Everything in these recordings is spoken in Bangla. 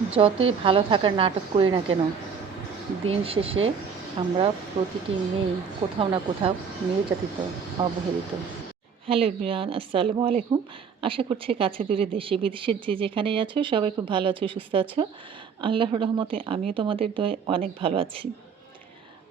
যতই ভালো থাকার নাটক করি না কেন, দিন শেষে আমরা প্রতিটি মেয়ে কোথাও না কোথাও নির্যাতিত, অবহেলিত। হ্যালো ইমরান আসসালামু আলাইকুম। আশা করছি কাছে দূরে দেশে বিদেশের যে যেখানেই আছো, সবাই খুব ভালো আছো, সুস্থ আছো। আল্লাহর রহমতে আমিও তোমাদের দয়ে অনেক ভালো আছি।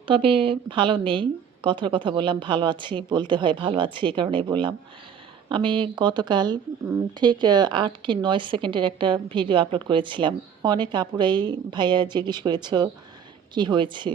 তবে ভালো নেই, কথার কথা বললাম, ভালো আছি, বলতে হয় ভালো আছি এই কারণেই বললাম। আমি গতকাল ঠিক আট কি নয় সেকেন্ডের একটা ভিডিও আপলোড করেছিলাম। অনেক আপুরাই ভাইয়া জিজ্ঞেস করেছ, কি হয়েছে?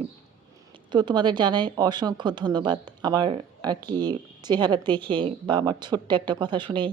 তো তোমাদের জানাই অসংখ্য ধন্যবাদ। আমার আর কি চেহারা দেখে বা আমার ছোট্ট একটা কথা শুনেই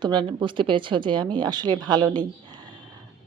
তোমরা বুঝতে পেরেছ যে আমি আসলে ভালো নেই।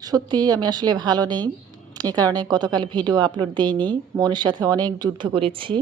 সত্যি আমি আসলে ভালো নেই। এ কারণে গতকাল ভিডিও আপলোড দেইনি। মনের সাথে অনেক যুদ্ধ করেছি।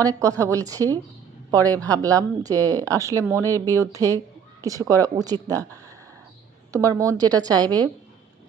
অনেক কথা বলেছি। পরে ভাবলাম যে আসলে মনের বিরুদ্ধে কিছু করা উচিত না। তোমার মন যেটা চাইবে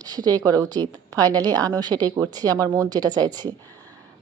সেটাই করা উচিত। ফাইনালি আমিও সেটাই করছি, আমার মন যেটা চাইছি।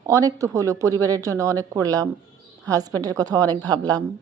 অনেক তো হলো, পরিবারের জন্য অনেক করলাম হাজব্যান্ডের কথা অনেক ভাবলাম,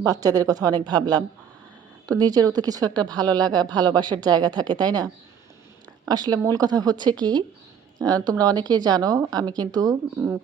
বাচ্চাদের কথা অনেক ভাবলাম। তো নিজেরও তো কিছু একটা ভালো লাগা, ভালোবাসার জায়গা থাকে, তাই না? আসলে মূল কথা হচ্ছে কি তোমরা অনেকেই জানো, আমি কিন্তু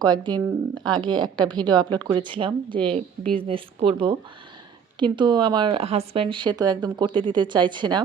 কয়েকদিন আগে একটা ভিডিও আপলোড করেছিলাম যে বিজনেস করব। কিন্তু আমার হাজব্যান্ড সে তো একদম করতে দিতে চাইছে না।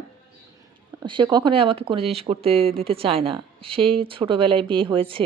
সে কখনোই আমাকে কোনো জিনিস করতে দিতে চায় না। সেই ছোটোবেলায় বিয়ে হয়েছে।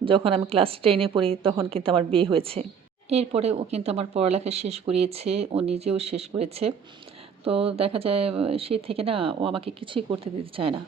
যখন আমি ক্লাস টেনে পড়ি, তখন কিন্তু আমার বিয়ে হয়েছে। এরপরে ও কিন্তু আমার পড়ালেখা শেষ করিয়েছে, ও নিজেও শেষ করেছে। তো দেখা যায়, সে থেকে না, ও আমাকে কিছুই করতে দিতে চায় না।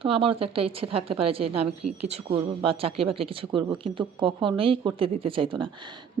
তো আমারও তো একটা ইচ্ছে থাকতে পারে যে, না, আমি কিছু করব বা চাকরি বাকরি কিছু করব। কিন্তু কখনোই করতে দিতে চাইতো না।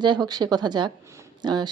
যাই হোক, সে কথা যাক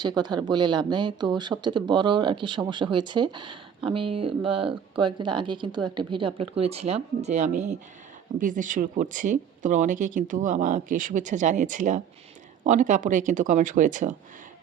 সে কথা আর বলে লাভ নেই। তো সবচেয়ে বড় আর কি সমস্যা হয়েছে, আমি কয়েকদিন আগে কিন্তু একটা ভিডিও আপলোড করেছিলাম যে, আমি বিজনেস শুরু করছি। তোমরা অনেকেই কিন্তু আমাকে শুভেচ্ছা জানিয়েছিলাম অনেক আপুরাই কিন্তু কমেন্টস করেছ।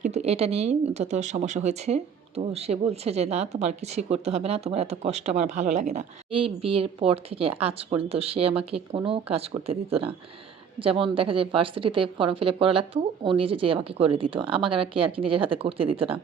কিন্তু এটা নিয়েই যত সমস্যা হয়েছে তো সে বলছে যে, না, তোমার কিছুই করতে হবে না, তোমার এত কষ্ট আমার ভালো লাগে না। এই বিয়ের পর থেকে আজ পর্যন্ত সে আমাকে কোনো কাজ করতে দিত না। যেমন দেখা যায় ভার্সিটিতে ফর্ম ফিল আপ করা লাগতো, ও নিজে যে আমাকে করে দিত। আমাকে আর কি আর কি নিজের হাতে করতে দিত না।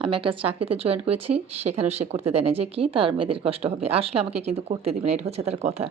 আমি একটা চাকরিতে জয়েন করেছি, সেখানেও সে করতে দেয় না যে, কি, তার মেয়েদের কষ্ট হবে? আসলে আমাকে কিন্তু করতে দিবে না, এটা হচ্ছে তার কথা।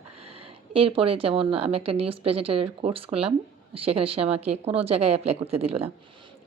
এরপরে যেমন আমি একটা নিউজ প্রেজেন্টারের কোর্স করলাম, সেখানে সে আমাকে কোনো জায়গায় অ্যাপ্লাই করতে দিল না।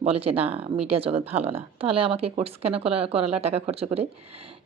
বলে যে, না মিডিয়া জগৎ ভালো না। তাহলে আমাকে কোর্স কেন করা, করালা টাকা খরচ করে?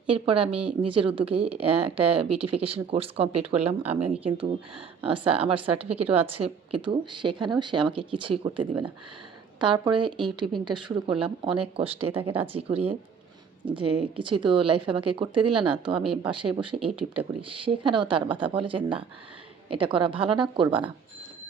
এরপর আমি নিজের উদ্যোগে একটা বিউটিফিকেশন কোর্স কমপ্লিট করলাম। আমি কিন্তু আমার সার্টিফিকেটও আছে কিন্তু সেখানেও সে আমাকে কিছুই করতে দিবে না। তারপরে ইউটিউবিংটা শুরু করলাম। অনেক কষ্টে তাকে রাজি করিয়ে যে, কিছুই তো লাইফে আমাকে করতে দিলে না, তো আমি বাসায় বসে এই ইউটিউবটা করি। সেখানেও তার মাথা বলে যে, না, এটা করা ভালো না, করবা না।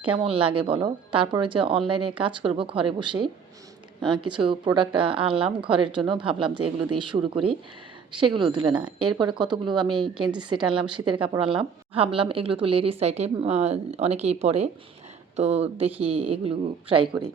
কেমন লাগে বলো? তারপরে যে অনলাইনে কাজ করব, ঘরে বসেই কিছু প্রোডাক্ট আনলাম, ঘরের জন্য ভাবলাম যে এগুলো দিয়ে শুরু করি, সেগুলো দিলে না। এরপরে কতগুলো আমি গেঞ্জি সেট আনলাম, শীতের কাপড় আনলাম, ভাবলাম এগুলো তো লেডিস আইটেম অনেকেই পরে, তো দেখি এগুলো ট্রাই করি।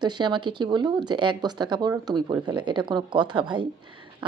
তো সে আমাকে কি বলল যে, এক বস্তা কাপড় তুমি পরে ফেলো। এটা কোনো কথা ভাই।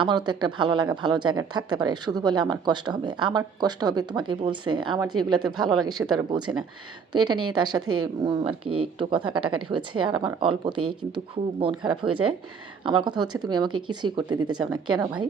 আমারও তো একটা ভালো লাগা ভালো জায়গায় থাকতে পারে, শুধু বলে আমার কষ্ট হবে। আমার কষ্ট হবে তোমাকে বলছে, আমার যেগুলোতে ভালো লাগে সে তারা বোঝে না। তো এটা নিয়ে তার সাথে আর কি একটু কথা কাটাকাটি হয়েছে, আর আমার অল্পতেই কিন্তু খুব মন খারাপ হয়ে যায়। আমার কথা হচ্ছে, তুমি আমাকে কিছুই করতে দিতে চাও না। কেন ভাই?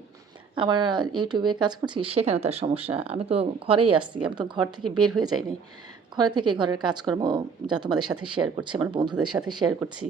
আমার ইউটিউবে কাজ করছি সেখানেও তার সমস্যা। আমি তো ঘরেই আসছি, আমি তো ঘর থেকে বের হয়ে যাইনি। ঘরে থেকে ঘরের কাজকর্ম যা তোমাদের সাথে শেয়ার করছি, আমার বন্ধুদের সাথে শেয়ার করছি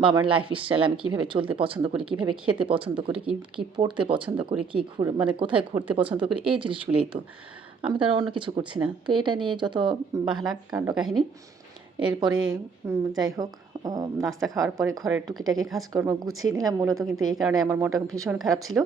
বা আমার লাইফ স্টাইল আমি কীভাবে চলতে পছন্দ করি, কীভাবে খেতে পছন্দ করি, কী কী পড়তে পছন্দ করি, কী ঘুর মানে কোথায় ঘুরতে পছন্দ করি, এই জিনিসগুলোই তো। আমি তার অন্য কিছু করছি না। তো এটা নিয়ে যত বাহানা, কাণ্ড কাহিনী, এরপরে যাই হোক নাস্তা খাওয়ার পরে ঘরের টুকিটাকি কাজকর্ম গুছিয়ে নিলাম। মূলত কিন্তু এই কারণে আমার মনটা ভীষণ খারাপ ছিল।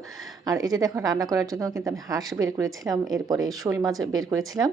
আর এই যে দেখো, রান্না করার জন্য কিন্তু আমি হাঁস বের করেছিলাম। এরপরে শোল মাছ বের করেছিলাম।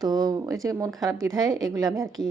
তো এই যে মন খারাপ বিধায় এগুলো আমি আর কি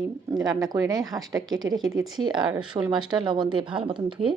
রান্না করে নেই। হাঁসটা কেটে রেখে দিয়েছি আর শোল মাছটা লবণ দিয়ে ভালো মতন ধুয়ে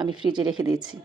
আমি ফ্রিজে রেখে দিয়েছি।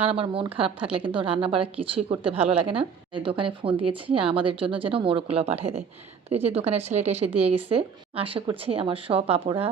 আর আমার মন খারাপ থাকলে কিন্তু রান্না বাড়া কিছুই করতে ভালো লাগে না। তাই দোকানে ফোন দিয়েছি, আমাদের জন্য যেন মোরকুলা পাঠিয়ে দেয়। তো এই যে দোকানের ছেলেটা এসে দিয়ে গেছে। আশা করছি আমার সব আপুরা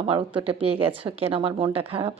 আমার উত্তরটা পেয়ে গেছো। কেন আমার মনটা খারাপ?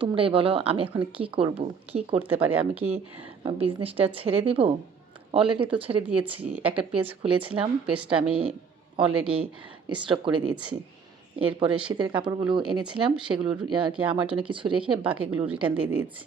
তোমরাই বলো আমি এখন কি করব? কি করতে পারি? আমি কি বিজনেসটা ছেড়ে দিব? অলরেডি তো ছেড়ে দিয়েছি। একটা পেজ খুলেছিলাম পেজটা আমি অলরেডি স্টক করে দিয়েছি। এরপরে শীতের কাপড়গুলো এনেছিলাম, সেগুলো আর কি আমার জন্য কিছু রেখে বাকিগুলো রিটার্ন দিয়ে দিয়েছি।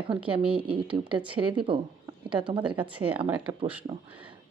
এখন কি আমি ইউটিউবটা ছেড়ে দিব? এটা তোমাদের কাছে আমার একটা প্রশ্ন।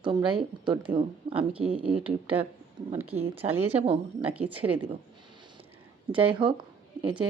তোমরাই উত্তর দিও। আমি কি ইউটিউবটা মানে কি চালিয়ে যাব নাকি ছেড়ে দিব? যাই হোক, এই যে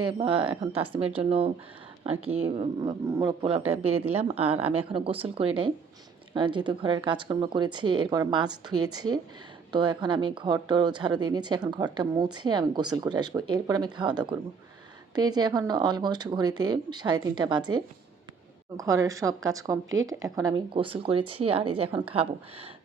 এখন তাসিমের জন্য আর কি মোরগ পোলাওটা বেড়ে দিলাম। আর আমি এখনও গোসল করি নাই। যেহেতু ঘরের কাজকর্ম করেছি, এরপর মাছ ধুয়েছি, তো এখন আমি ঘরটা ঝাড়ু দিয়ে নিয়েছি এখন ঘরটা মুছে আমি গোসল করে আসব, এরপর আমি খাওয়া দাওয়া করব। তো এই যে এখন অলমোস্ট ঘড়িতে সাড়ে তিনটা বাজে, ঘরের সব কাজ কমপ্লিট এখন আমি গোসল করেছি আর এই যে এখন খাব।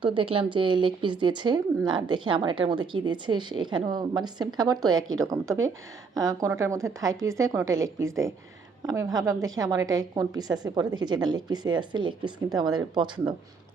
তো দেখলাম যে লেগ পিস দিয়েছে, আর দেখে আমার এটার মধ্যে কী দিয়েছে, এখানেও মানে সেম খাবার তো একই রকম, তবে কোনোটার মধ্যে থাই পিস দেয়, কোনোটায় লেগ পিস দেয়। আমি ভাবলাম, দেখি আমার এটাই কোন পিস আছে। পরে দেখি যে না লেগ পিসে আছে। লেগ পিস কিন্তু আমাদের পছন্দ।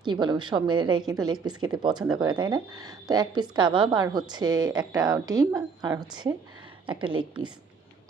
কী বলব, সব মেয়েরাই কিন্তু লেগ পিস খেতে পছন্দ করে, তাই না? তো এক পিস কাবাব আর হচ্ছে একটা ডিম আর হচ্ছে একটা লেগ পিস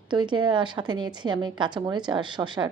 তো ওই যে সাথে নিয়েছি আমি কাঁচামরিচ আর শশার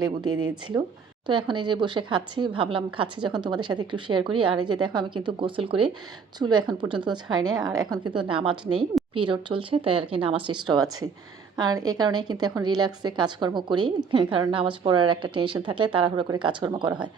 লেবু দিয়ে দিয়েছিল। তো এখন এই যে বসে খাচ্ছি, ভাবলাম খাচ্ছি যখন তোমাদের সাথে একটু শেয়ার করি। আর এই যে দেখো, আমি কিন্তু গোসল করে চুলো এখন পর্যন্ত ছাড়ি না আর এখন কিন্তু নামাজ নেই, পিরিয়ড চলছে, তাই আর কি নামাজ স্টপ আছে। আর এ কারণে কিন্তু এখন রিল্যাক্সে কাজকর্ম করি, কারণ নামাজ পড়ার একটা টেনশন থাকলে তাড়াহুড়ো করে কাজকর্ম করা হয়।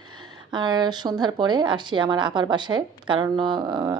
আর সন্ধ্যার পরে আসছি আমার আপার বাসায়, কারণ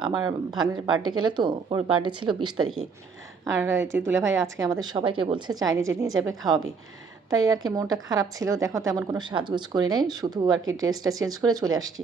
আমার ভাগ্নের বার্থডে গেলে তো, ওর বার্থডে ছিল বিশ তারিখে। আর যে দুলাভাই আজকে আমাদের সবাইকে বলছে, চাইনিজে নিয়ে যাবে, খাওয়াবে। তাই আর কি মনটা খারাপ ছিল, দেখো তেমন কোনো সাজগুজ করি নাই, শুধু আর কি ড্রেসটা চেঞ্জ করে চলে আসছি।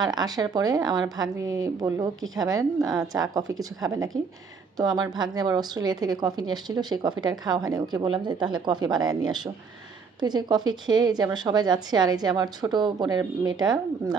আর আসার পরে আমার ভাগ্নি বলল, কি খাবেন? চা, কফি কিছু খাবেন নাকি? তো আমার ভাগ্নে আবার অস্ট্রেলিয়া থেকে কফি নিয়ে আসছিল, সেই কফিটা আর খাওয়া হয়নি। ওকে বললাম যে, তাহলে কফি বানায় নিয়ে আসো। তো এই যে কফি খেয়ে এই যে আমরা সবাই যাচ্ছি, আর এই যে আমার ছোট বোনের মেয়েটা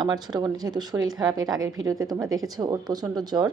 আমার ছোটো বোনের যেহেতু শরীর খারাপ, এর আগের ভিডিওতে তোমরা দেখেছ, ওর প্রচণ্ড জ্বর।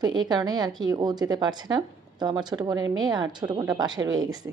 তো এই কারণেই আর কি ও যেতে পারছে না। তো আমার ছোটো বোনের মেয়ে আর ছোটো বোনটা বাসায় রয়ে গেছে।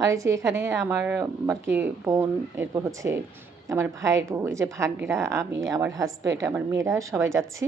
আর এই যে এখানে আমার আর কি বোন, এরপর হচ্ছে আমার ভাইয়ের বউ, এই যে ভাগ্যিরা আমি, আমার হাজব্যান্ড আমার মেয়েরা, সবাই যাচ্ছি।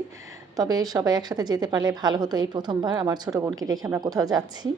তবে সবাই একসাথে যেতে পারলে ভালো হতো এই প্রথমবার। আমার ছোটো বোনকে রেখে আমরা কোথাও যাচ্ছি।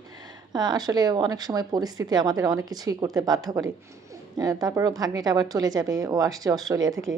আসলে অনেক সময় পরিস্থিতি আমাদের অনেক কিছুই করতে বাধ্য করে। তারপরেও ভাগ্নিটা আবার চলে যাবে। ও আসছে অস্ট্রেলিয়া থেকে।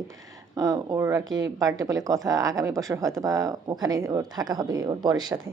ওর আর কি বার্থডে বলে কথা। আগামী বছর হয়তো বা ওখানে ওর থাকা হবে, ওর বরের সাথে।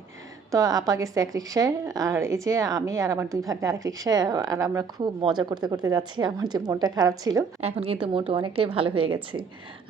তো আপা গেছে এক রিক্সায় আর এই যে আমি আর আমার দুই ভাগ্নে আরেক রিক্সায় আর আমরা খুব মজা করতে করতে যাচ্ছি। আমার যে মনটা খারাপ ছিল, এখন কিন্তু মনটা অনেকটাই ভালো হয়ে গেছে।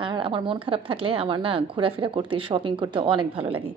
আর আমার মন খারাপ থাকলে আমার না ঘোরাফেরা করতে শপিং করতে অনেক ভালো লাগে।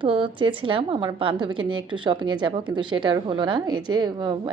তো চেয়েছিলাম আমার বান্ধবীকে নিয়ে একটু শপিংয়ে যাব, কিন্তু সেটা আর হলো না। এই যে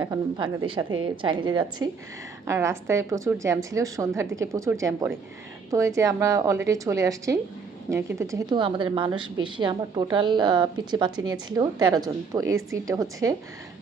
এখন ভাগ্নেদের সাথে চাইনিজে যাচ্ছি। আর রাস্তায় প্রচুর জ্যাম ছিল, সন্ধ্যার দিকে প্রচুর জ্যাম পড়ে। তো এই যে আমরা অলরেডি চলে আসছি। কিন্তু যেহেতু আমাদের মানুষ বেশি, আমার টোটাল পিচ্ছে পাচ্ছি নিয়েছিল তেরো জন। তো এই সিটটা হচ্ছে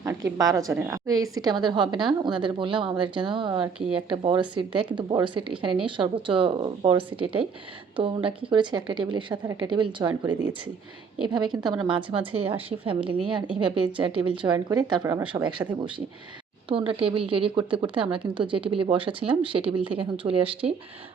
আর কি বারো জনের। তো এই সিট আমাদের হবে না। ওনাদের বললাম আমাদের যেন আর কি একটা বড় সিট দেয়, কিন্তু বড় সিট এখানে নেই, সর্বোচ্চ বড় সিট এটাই। তো ওনারা কী করেছে, একটা টেবিলের সাথে আর একটা টেবিল জয়েন করে দিয়েছি। এইভাবে কিন্তু আমরা মাঝে মাঝে আসি ফ্যামিলি নিয়ে, আর এইভাবে টেবিল জয়েন করে, তারপর আমরা সব একসাথে বসি। তো আমরা টেবিল রেডি করতে করতে আমরা কিন্তু যে টেবিলে বসাছিলাম সেই টেবিল থেকে এখন চলে আসছি।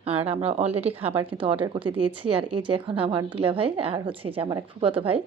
আর আমরা অলরেডি খাবার কিন্তু অর্ডার করতে দিয়েছি। আর এই যে এখন আমার দুলা ভাই আর হচ্ছে যে আমার এক ফুপাতো ভাই।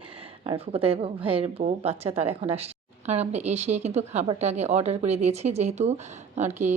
আর ফুপাতো ভাইয়ের বউ, বাচ্চা তার এখন আসছে। আর আমরা এসে কিন্তু খাবারটা আগে অর্ডার করে দিয়েছি। যেহেতু আর কি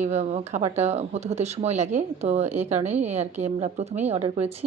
খাবারটা হতে হতে সময় লাগে, তো এই কারণেই আর কি আমরা প্রথমেই অর্ডার করেছি।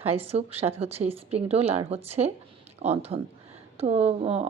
থাই স্যুপ, সাথে হচ্ছে স্প্রিং রোল আর হচ্ছে অন্থন। তো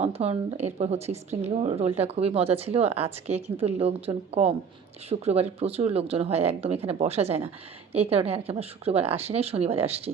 অন্থন এরপর হচ্ছে স্প্রিং রোলটা খুবই মজা ছিল। আজকে কিন্তু লোকজন কম। শুক্রবারে প্রচুর লোকজন হয়, একদম এখানে বসা যায় না। এই কারণে আর কি আমরা শুক্রবার আসি নাই, শনিবারে আসছি।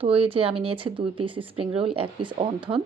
তো এই যে আমি নিয়েছি দুই পিস স্প্রিং রোল এক পিস অন্থন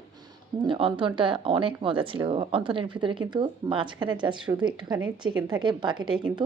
অন্থনটা অনেক মজা ছিল। অন্থনের ভিতরে কিন্তু মাঝখানে জাস্ট শুধু একটুখানি চিকেন থাকে, বাকিটাই কিন্তু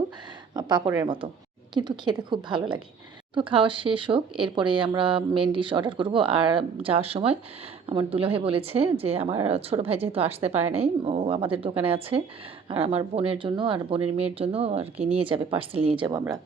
পাঁপড়ের মতো। কিন্তু খেতে খুব ভালো লাগে। তো খাওয়া শেষ হোক, এরপরে আমরা মেন ডিশ অর্ডার করব। আর যাওয়ার সময় আমার দুলাভাই বলেছে যে, আমার ছোটো ভাই যেহেতু আসতে পারে নাই, ও আমাদের দোকানে আছে, আর আমার বোনের জন্য আর বোনের মেয়ের জন্য আর কি নিয়ে যাবে পার্সেল নিয়ে যাব আমরা।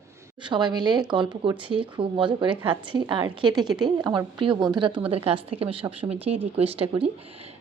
সবাই মিলে গল্প করছি, খুব মজা করে খাচ্ছি, আর খেতে খেতে আমার প্রিয় বন্ধুরা তোমাদের কাছ থেকে আমি সবসময় যে রিকোয়েস্টটা করি,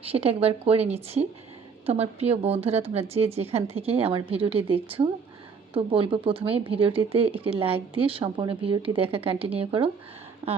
সেটা একবার করে নিচ্ছি। তো আমার প্রিয় বন্ধুরা, তোমরা যে যেখান থেকে আমার ভিডিওটি দেখছ তো বলব প্রথমে ভিডিওটিতে একটি লাইক দিয়ে সম্পূর্ণ ভিডিওটি দেখা কন্টিনিউ করো।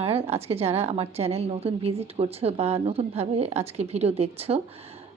আর আজকে যারা আমার চ্যানেল নতুন ভিজিট করছ বা নতুনভাবে আজকে ভিডিও দেখছ,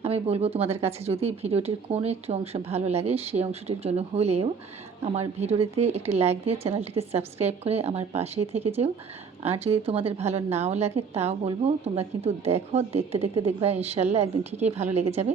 আমি বলব তোমাদের কাছে যদি ভিডিওটির কোনো একটি অংশ ভালো লাগে, সেই অংশটির জন্য হলেও আমার ভিডিওটিতে একটি লাইক দিয়ে চ্যানেলটিকে সাবস্ক্রাইব করে আমার পাশেই থেকে যেও। আর যদি তোমাদের ভালো নাও লাগে, তাও বলব তোমরা কিন্তু দেখো, দেখতে দেখতে দেখবা, ইনশাল্লাহ একদিন ঠিকই ভালো লেগে যাবে।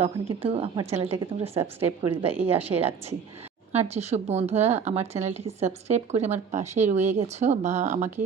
তখন কিন্তু আমার চ্যানেলটাকে তোমরা সাবস্ক্রাইব করে দিবা, এই আশায় রাখছি। আর যেসব বন্ধুরা আমার চ্যানেলটিকে সাবস্ক্রাইব করে আমার পাশেই রয়ে গেছো বা আমাকে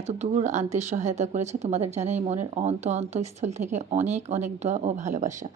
এত দূর আনতে সহায়তা করেছে, তোমাদের জানাই মনের অন্ত অন্তঃস্থল থেকে অনেক অনেক দোয়া ও ভালোবাসা।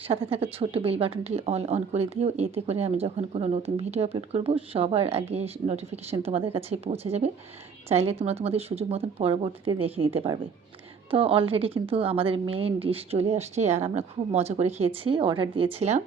সাথে থাকা ছোট্ট বেল বাটনটি অল অন করে দিও, এতে করে আমি যখন কোনো নতুন ভিডিও আপলোড করব, সবার আগে নোটিফিকেশান তোমাদের কাছে পৌঁছে যাবে। চাইলে তোমরা তোমাদের সুযোগ মতন পরবর্তীতে দেখে নিতে পারবে। তো অলরেডি কিন্তু আমাদের মেন ডিশ চলে আসছে, আর আমরা খুব মজা করে খেয়েছি অর্ডার দিয়েছিলাম।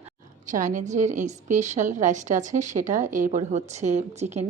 চাইনিজের এই স্পেশাল রাইসটা আছে সেটা এরপরে হচ্ছে চিকেন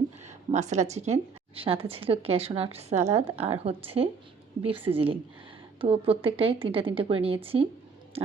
মশলা চিকেন সাথে ছিল ক্যাশোনাট সালাদ আর হচ্ছে বিফ সিজিলিং তো প্রত্যেকটাই তিনটা তিনটা করে নিয়েছি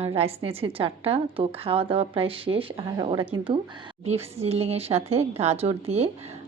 আর রাইস নিয়েছি চারটা। তো খাওয়া দাওয়া প্রায় শেষ আর ওরা কিন্তু বিফ সিজিলিংয়ের সাথে গাজর দিয়ে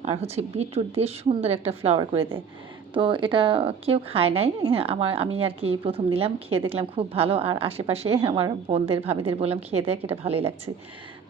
আর হচ্ছে বিটরুট দিয়ে সুন্দর একটা ফ্লাওয়ার করে দেয়। তো এটা কেউ খায় নাই হ্যাঁ, আমার আমি আর কি প্রথম নিলাম খেয়ে দেখলাম খুব ভালো। আর আশেপাশে আমার বোনদের ভাবিদের বললাম খেয়ে দেখ এটা ভালোই লাগছে।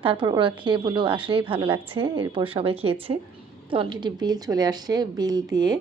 তারপর ওরা খেয়ে বলল, আসলেই ভালো লাগছে। এরপর সবাই খেয়েছে। তো অলরেডি বিল চলে আসছে বিল দিয়ে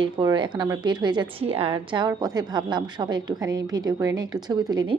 এরপর এখন আমরা বের হয়ে যাচ্ছি। আর যাওয়ার পথে ভাবলাম সবাই একটুখানি ভিডিও করে নিই, একটু ছবি তুলে নিই।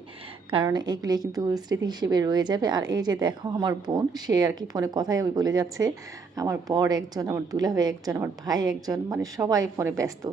কারণ এগুলি কিন্তু স্মৃতি হিসেবে রয়ে যাবে। আর এই যে দেখো আমার বোন, সে আর কি ফোনে কথাই ওই বলে যাচ্ছে, আমার বর একজন, আমার দুলাভাই একজন, আমার ভাই একজন। মানে সবাই ফোনে ব্যস্ত।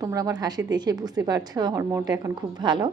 তোমরা আমার হাসি দেখে বুঝতে পারছ আমার মনটা এখন খুব ভালো।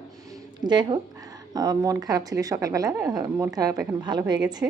যাই হোক মন খারাপ ছিল সকালবেলা মন খারাপ এখন ভালো হয়ে গেছে।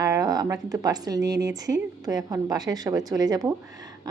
আর আমরা কিন্তু পার্সেল নিয়ে নিয়েছি, তো এখন বাসায় সবাই চলে যাব।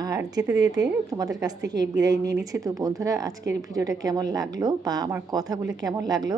আর যেতে যেতে তোমাদের কাছ থেকে বিদায় নিয়ে নিচ্ছি। তো বন্ধুরা, আজকের ভিডিওটা কেমন লাগল বা আমার কথাগুলো কেমন লাগল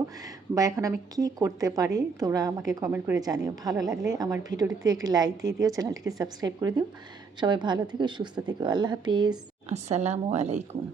বা এখন আমি কি করতে পারি, তোমরা আমাকে কমেন্ট করে জানিও। ভালো লাগলে আমার ভিডিওটিতে একটি লাইক দিয়ে দিও, চ্যানেলটিকে সাবস্ক্রাইব করে দিও। সবাই ভালো থেকো, সুস্থ থেকো। আল্লাহ হাফিজ। আসসালামু আলাইকুম।